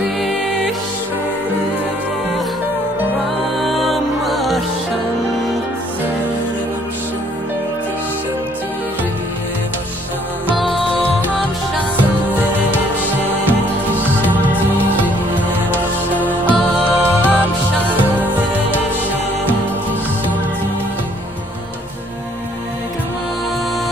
be.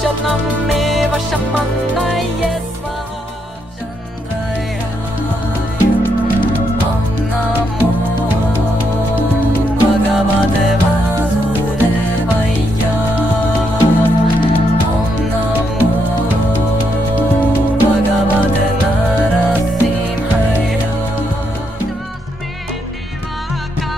shall not make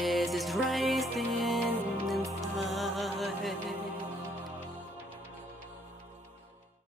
is rising inside.